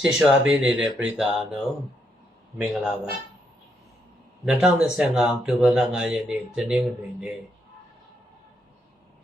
ချစ်ရွှာပေးနေတဲ့ပရိသတ်အားလုံးမင်္ဂလာပါ2025အောက်တိုဘာလ9ရက်နေ့တနင်္ဂနွေနေ့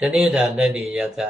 တနေ့တာလက်နေရက်က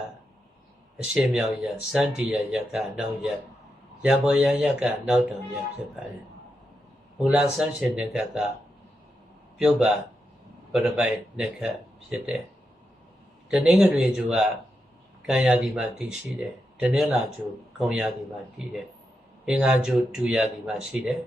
အရှိမြောက်ရက်စန္တီရရက်ကအနောက်ရက်ရပေါ်ရရက်ကအနောက်တောင်ရက်ဖြစ်ပါတယ်မူလဆန်းရှင်တဲ့ကကပြုတ်ပါပရပိုင်နှစ်ခတ်ဖြစ်တယ်တနင်္ဂနွေကျူကကံရာဒီမှာတည်ရှိတယ်တနင်္လာကျူကုံရာဒီမှာတည်တယ် အင်္ဂါကျူတူရာဒီမှာရှိတယ်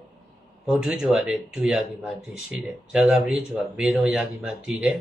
ဗုဒ္ဓကျူကလည်းတူရာဒီမှာတည်ရှိတယ်ဇာတာပတိကျူကမေတော်ရာဒီမှာတည်တယ်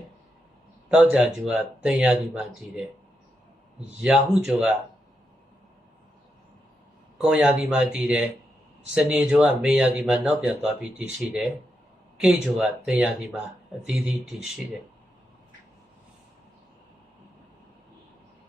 တောက်ကြကျူကသင်ရာဒီမှာတည်တယ်ရာဟုကျူကကုံရာဒီမှာတည်တယ်စနေကျူကမေရာဒီမှာနောက်ပြန်သွားပြီးတည်ရှိတယ်ကိတ်ကျူကသင်ရာဒီမှာအသီးသီးတည်ရှိတယ်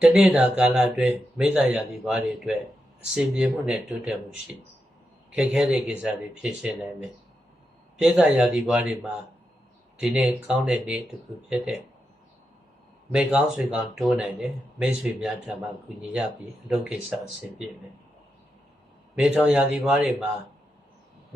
တနေ့တာကာလအတွင်းမိစ္ဆာယာဒီဘာတွေအတွက် အစဉ်ပြေမှုနဲ့တိုးတက်မှုရှိခက်ခဲတဲ့ကိစ္စတွေဖြစ်ရှင်းနိုင်မယ်ပြည့်စုံယာဒီဘာတွေမှာဒီနေ့ကောင်းတဲ့နေ့တစ်ခုဖြစ်တဲ့မိကောင်းဆွေကောင်းတိုးနိုင်တယ်မိတ်ဆွေများထံမှကူညီရပြီးအလုပ်ကိစ္စအဆင်ပြေမယ်မေထောင်ယာဒီဘာတွေမှာ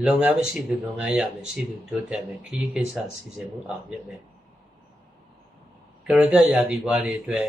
လုပ်ငန်းမရှိသူလုပ်ငန်းရမယ်ရှိသူတိုးတက်မယ်ခရီးကိစ္စစီစဉ်မှုအောင်မြင်မယ်ကရကယာဒီဘာတွေအတွက်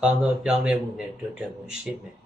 ကောင်းသောပြောင်းလဲမှုနဲ့တိုးတက်မှုရှိမယ်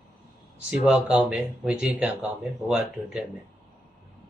စီးပွားကောင်းမယ်ငွေကြေးကံကောင်းမယ်ဘဝတိုးတက်မယ်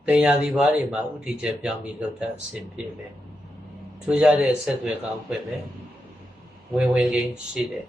တင်ယာဒီဘာတွေမှာဥတီချက်ပြောင်းပြီးလုပ်တဲ့အဆင်ပြေမယ်ထူးခြားတဲ့ဆက်သွယ်ကောင်းဖွင့်မယ်ဝင်ဝင်ကိန်းရှိတယ်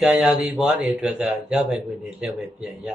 ကံယာဒီဘွားတွေအတွက်ကရပိုင်ခွင့်တွေလက်ဝဲပြန်ရ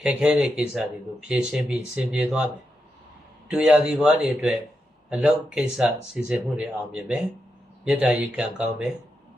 ခက်ခဲတဲ့ကိစ္စတွေကိုဖြေရှင်းပြီးအဆင်ပြေသွားမယ်တူယာဒီဘွားတွေအတွက်အလုပ်ကိစ္စစီစဉ်မှုတွေအောင်မြင်မယ်မေတ္တာရိကံကောင်းမယ်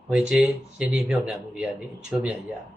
ငွေကြေးရင်းနှီးမြှုပ်နှံမှုတွေကနေအကျိုးမြတ်ရတယ်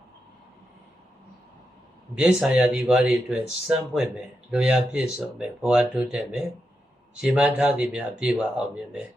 ပြိဿာယာဒီဘာတွေအတွက်စမ်းပွင့်မယ်လိုရာပြည့်စုံမယ်ဘဝတိုးတက်မယ်ရှင်မထားသည်များအပြည့်အဝအောင်မြင်မယ်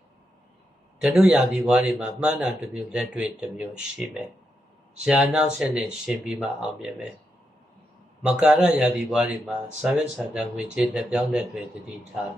တနုယာဒီဘာတွေမှာမှန်းတာတစ်မျိုးလက်တွေ့တစ်မျိုးရှိမယ်ယာနောက်ဆက်နဲ့ရှင်ပြီးမှအောင်မြင်မယ်မကာရယာဒီဘာတွေမှာစာရွက်စာတမ်းငွေကြေးလက်ပြောင်းလက်တွေတတိထား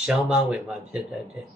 ရှောင်းမဝင်မှဖြစ်တတ်တယ်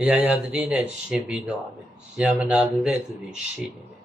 အရာရာတတိနဲ့ရှင်ပြီးတော့အောင်မယ်ယာမနာလူတဲ့သူတွေရှိနေတယ်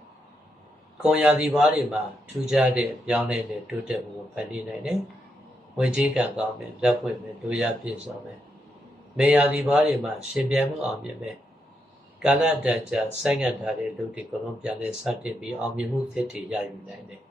ကွန်ရာသီဘားတွေမှာထူးခြားတဲ့ပြောင်းလဲတဲ့တိုးတက်မှုကိုဖန်တီးနိုင်တယ်။ဝင်ကြီးကံကောင်းမယ်၊လက်ပွင့်မယ်၊တို့ရပြည့်စုံမယ်။မေယာသီဘားတွေမှာရှင်ပြန်မှုအောင်မြင်မယ်။ကာလတန်ကြာစိုက်ငံ့ထားတဲ့လူတွေကလုံးပြန်လဲစတင်ပြီးအောင်မြင်မှုသစ်တွေရယူနိုင်တယ်။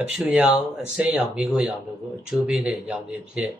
အဖြူရောင်အစိမ်းရောင်မိခိုးရောင်တို့ကိုအကျိုးပေးတဲ့ရောင်တွေဖြစ်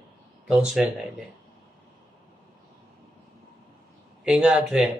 သုံးဆွဲနိုင်တယ်။အင်္ဂါအတွက်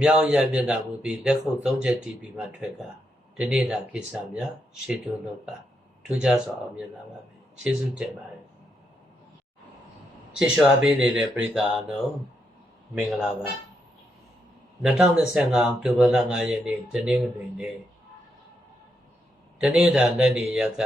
မြောက်ရမျက်နှာမူပြီးလက်ခုပ်သုံးချက်တီးပြီးမှထွက်ကဒီနေ့တာကိစ္စများရှေ့တိုးလို့ပါထူးခြားစွာအောင်မြင်လာပါမယ်ကျေးဇူးတင်ပါတယ်ချစ်ရွှာပေးနေတဲ့ပရိသတ်အားလုံးမင်္ဂလာပါ2025အောက်တိုဘာလ9ရက်နေ့တနင်္ဂနွေနေ့တနေ့တာလက်နေရက်က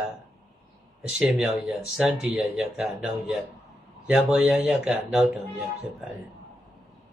အရှိမြောက်ရက်စန္တီရရက်ကအနောက်ရက်ရပေါ်ရရက်ကအနောက်တောင်ရက်ဖြစ်ပါတယ်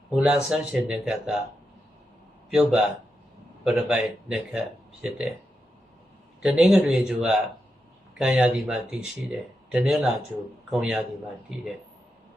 မူလဆန်းရှင်တဲ့ကက ပြုတ်ပါပရပိုင်နှစ်ခတ်ဖြစ်တယ်တနင်္ဂနွေကျူကကံရာဒီမှာတည်ရှိတယ်တနင်္လာကျူကုံရာဒီမှာတည်တယ်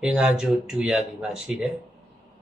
အင်္ဂါကျူတူရာဒီမှာရှိတယ်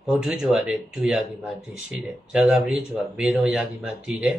ဗုဒ္ဓကျူကလည်းတူရာဒီမှာတည်ရှိတယ်ဇာတာပတိကျူကမေတော်ရာဒီမှာတည်တယ်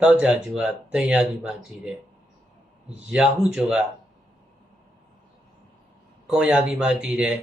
တောက်ကြကျူကသင်ရာဒီမှာတည်တယ်ရာဟုကျူကကုံရာဒီမှာတည်တယ်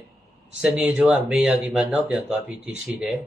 စနေကျူကမေရာဒီမှာနောက်ပြန်သွားပြီးတည်ရှိတယ်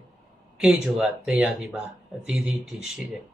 ကိတ်ဂျိုကတရားဒီမှာအသီးသီးတည်ရှိတယ်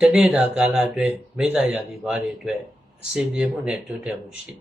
တနေ့တာကာလအတွင်းမိစ္ဆာယာဒီဘာတွေအတွက်အစဉ်ပြေမှုနဲ့တိုးတက်မှုရှိ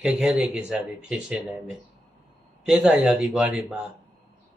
ခက်ခဲတဲ့ကိစ္စတွေဖြစ်ရှင်းနိုင်မယ်ပြည့်စုံယာဒီဘာတွေမှာ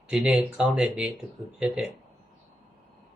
ဒီနေ့ကောင်းတဲ့နေ့တစ်ခုဖြစ်တဲ့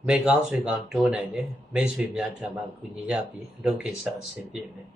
မိကောင်းဆွေကောင်းတိုးနိုင်တယ်မိတ်ဆွေများထံမှကူညီရပြီးအလုပ်ကိစ္စအဆင်ပြေမယ်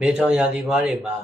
မေထောင်ယာဒီဘာတွေမှာ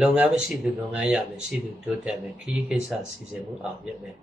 လုပ်ငန်းမရှိသူလုပ်ငန်းရမယ်ရှိသူတိုးတက်မယ်ခရီးကိစ္စစီစဉ်မှုအောင်မြင်မယ်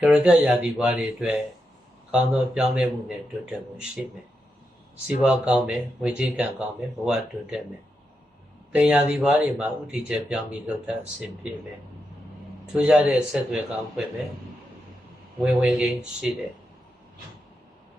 ကရကရာဒီဘွားတွေအတွက်ကောင်းသောပြောင်းလဲမှုနဲ့တိုးတက်မှုရှိမယ်စီးပွားကောင်းမယ်ငွေကြေးကံကောင်းမယ်ဘဝတိုးတက်မယ်တင်ရာဒီဘွားတွေမှာဥတီချက်ပြောင်းပြီးလုပ်တဲ့အဆင်ပြေမယ်ထူးခြားတဲ့ဆက်သွယ်ကောင်းဖွင့်မယ်ဝင်ဝင်ကိန်းရှိတယ်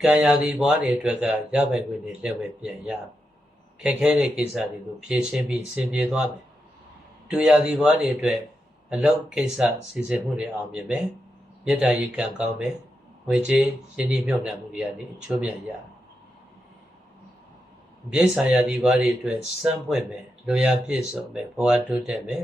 ကံရာဒီဘွားတွေအတွက်ကရပိုင်ခွင့်တွေလက်ဝဲပြန်ရ ခက်ခဲတဲ့ကိစ္စတွေကိုဖြေရှင်းပြီးအဆင်ပြေသွားမယ်။တူရာသီဘွားတွေအတွက်အလုပ်ကိစ္စစီစဉ်မှုတွေအောင်မြင်မယ်။မေတ္တာရိကံကောင်းမယ်။ငငွေကြေးရင်းနှီးမြှုပ်နှံမှုတွေကနေအချိုးမြတ်ရပြိဿာယာဒီဘာတွေအတွက်စမ်းပွင့်မယ်လူရပြည့်စုံမယ်ဘဝတိုးတက်မယ်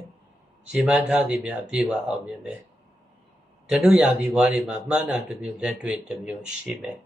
ရှင်းမထားသည်များအပြည့်အဝအောင်မြင်မယ်တဏှုယာဒီဘာတွေမှာမှန်းတာတစ်မျိုးလက်တွေ့တစ်မျိုးရှိမယ်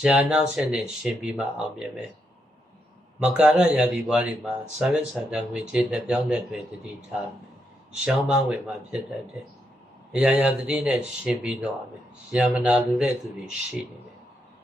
ယာနောက်ဆက်နဲ့ရှင်ပြီးမှအောင်မြင်မယ် မကာရယာဒီဘာတွေမှာစာရွက်စာတမ်းငွေကြေးလက်ပြောင်းလက်တွေတည်ထားရှောင်းမဝင်မှဖြစ်တတ်တယ်အရာရာတတိနဲ့ရှင်ပြီးတော့အမယ်။ယမနာလူတဲ့သူတွေရှိနေတယ်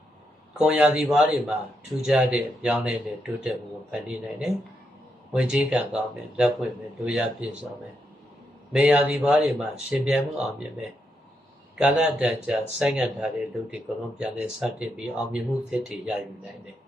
။ကုံရာသီဘာတွေမှာထူးခြားတဲ့ပြောင်းလဲတဲ့တိုးတက်မှုကိုဖန်တီးနိုင်တယ်။ဝင်ကြီးကံကောင်းမယ်၊လက်ပွင့်မယ်၊ဒုရပြည့်စုံမယ်။မေယာသီဘာတွေမှာရှင်ပြန်မှုအောင်မြင်မယ်။ကာလတ္တကြဆိုင်းငံ့ထားတဲ့လူတွေကလုံးပြန်လဲစတင်ပြီးအောင်မြင်မှုသစ်တွေရယူနိုင်တယ်။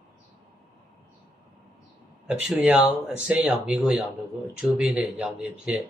အဖြူရောင်အစိမ်းရောင်မိခိုးရောင်တို့ကိုအကျိုးပေးတဲ့ရောင်တွေဖြစ်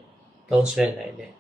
သုံးဆွဲနိုင်တယ်။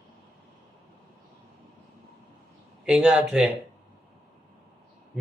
အင်္ဂါအတွက်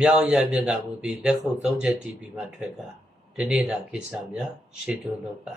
မြောက်ရမျက်နှာမူပြီးလက်ခုပ်သုံးချက်တီးပြီးမှထွက်ကဒီနေ့တာကိစ္စများရှေ့တိုးလုပ်ပါ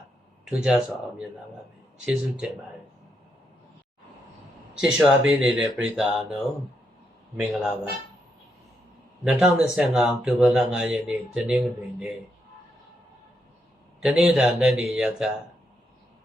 ထူးခြားစွာအောင်မြင်လာပါမယ်။ကျေးဇူးတင်ပါတယ်။ချစ်ရွှာပေးနေတဲ့ပရိသတ်အားလုံးမင်္ဂလာပါ။2025အောက်တိုဘာလ9ရက်နေ့တနင်္ဂနွေနေ့ တနေ့တာလက်နေရက်က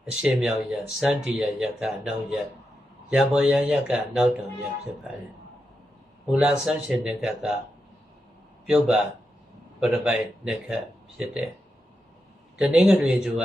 အရှိမြောက်ရက်စန္တီရရက်ကအနောက်ရက်ရပေါ်ရရက်ကအနောက်တောင်ရက်ဖြစ်ပါတယ်။မူလဆန်းရှင်တဲ့ကကပြုတ်ပါပရပိုင်လက်ခတ်ဖြစ်တယ်။တနင်္ဂနွေကျူက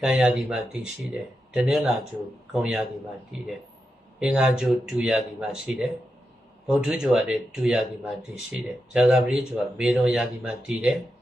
ကံရာဒီမှာတည်ရှိတယ်။တနင်္လာကျူကုံရာဒီမှာတည်တယ်။အင်္ဂါကျူတူရာဒီမှာရှိတယ်။ဗုဒ္ဓကျူကလည်းတူရာဒီမှာတည်ရှိတယ်။ဇာတာပတိကျူကမေတော်ရာဒီမှာတည်တယ်။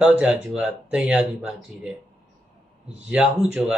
တောက်ကြကျူကသင်ရာဒီမှာတည်တယ်။ယာဟုကျူက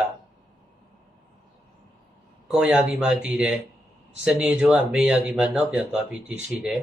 ကုံရာဒီမှာတည်တယ်။စနေဂျိုကမေယာဒီမှာနောက်ပြန်သွားပြီးတည်ရှိတယ်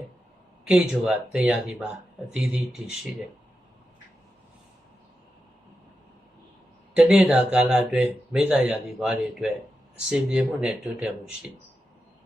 ကိတ်ဂျိုကတေယာဒီမှာအသီးသီးတည်ရှိတယ်တနေ့တာကာလအတွင်းမိစ္ဆာယာဒီဘာတွေအတွက်အစဉ်ပြေမှုနဲ့တိုးတက်မှုရှိ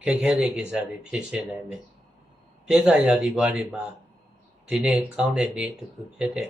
ခက်ခဲတဲ့ကိစ္စတွေဖြစ်ရှင်းနိုင်မယ်ပြည့်စာယာဒီဘာတွေမှာဒီနေ့ကောင်းတဲ့နေ့တစ်ခုဖြစ်တဲ့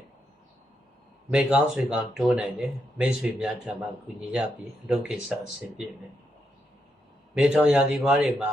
မိကောင်းဆွေကောင်းတိုးနိုင်တယ်မိတ်ဆွေများထံမှကူညီရပြီးအလုပ်ကိစ္စအဆင်ပြေမယ်မေထောင်ရာသီဘာတွေမှာ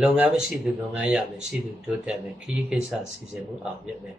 လုပ်ငန်းမရှိသူလုပ်ငန်းရမယ်ရှိသူတိုးတက်မယ်ခရီးကိစ္စစီစဉ်မှုအောင်မြင်မယ်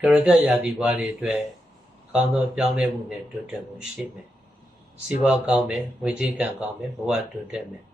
ကရကတ်ရာသီဘာတွေအတွက်ကောင်းသောပြောင်းလဲမှုနဲ့တိုးတက်မှုရှိမယ်စီးပွားကောင်းမယ်ငွေကြေးကံကောင်းမယ်ဘဝတိုးတက်မယ်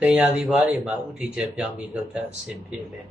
တင်ရာသီဘာတွေမှာဥတီချက်ပြောင်းပြီးလုပ်တဲ့အဆင်ပြေမယ်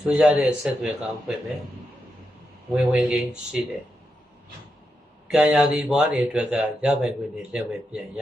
ထူးခြားတဲ့ဆက်သွယ်ကောင်းဖွင့်မယ် ဝင်ဝင်ကိန်းရှိတယ်ကံရာသီဘွားတွေအတွက်ကရပိုင်ခွင့်တွေလက်ဝဲပြန်ရ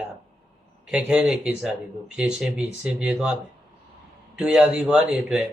ခက်ခဲတဲ့ကိစ္စတွေကိုဖြေရှင်းပြီးဆင်ပြေသွားမယ်။တူရာသီဘွားတွေအတွက်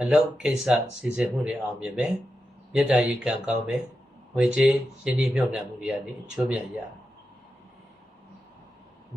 အလုပ်ကိစ္စစီစဉ်မှုတွေအောင်မြင်မယ်။မေတ္တာရိကံကောင်းမယ်။ငွေကြေးရင်းနှီးမြှုပ်နှံမှုတွေကနေအချိုးမြတ်ရ။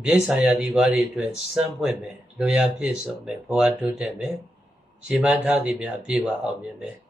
ပြိဿာယာဒီဘွားတွေအတွက်စမ်းပွင့်မယ်။လိုရာပြည့်စုံမယ်။ဘဝတိုးတက်မယ်။ရှင်မထားသည်များအပြည့်အဝအောင်မြင်မယ်။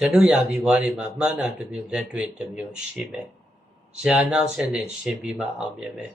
တဏှုယာဒီဘွားတွေမှာမှန်းတာတစ်မျိုးလက်တွေ့တစ်မျိုးရှိမယ်။ယာနောက်ဆက်နဲ့ရှင်ပြီးမှအောင်မြင်မယ်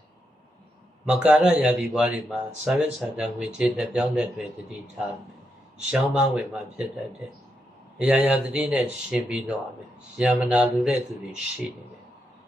။မကာရယာဒီဘွားတွေမှာစာရွက်စာတမ်းငွေကြေးလက်ပြောင်းလက်တွေတည်ထားရှောင်းမဝင်မှဖြစ်တတ်တယ်။အရာရာတတိနဲ့ရှင်ပြီးတော့အမယ်။ယမနာလူတဲ့သူတွေရှိနေတယ်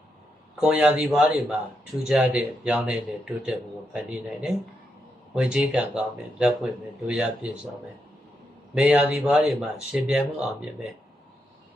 ။ကုံယာဒီဘွားတွေမှာထူးခြားတဲ့ပြောင်းလဲတဲ့တိုးတက်မှုကိုဖန်တီးနိုင်တယ်။ဝင်ကြီးကံကောင်းမယ်၊လက်ပွင့်မယ်၊ဒုရပြည့်စုံမယ်။မေယာဒီဘွားတွေမှာရှင်ပြန်မှုအောင်မြင်မယ်။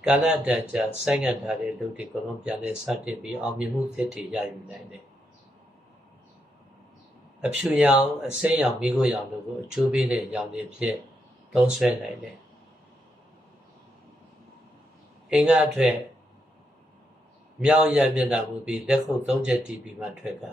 ကာလတ္တကြဆိုင်းငံ့ထားတဲ့လူတွေကလုံးပြန်လဲစတင်ပြီးအောင်မြင်မှုသစ်တွေရယူနိုင်တယ်။အဖြူရောင်အစိမ်းရောင်မိခိုးရောင်တို့ကိုအကျိုးပေးတဲ့ရောင်တွေဖြစ်သုံးဆွဲနိုင်တယ်အင်္ဂါအတွက်မြောက်ရမျက်နှာမူပြီးလက်ခုပ်သုံးချက်တီးပြီးမှထွက်က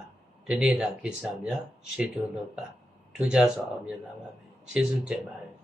ဒီနေ့တာကိစ္စများရှေ့တိုးလုပ်ပါထူးခြားစွာအောင်မြင်လာပါမယ်ကျေးဇူးတင်ပါတယ်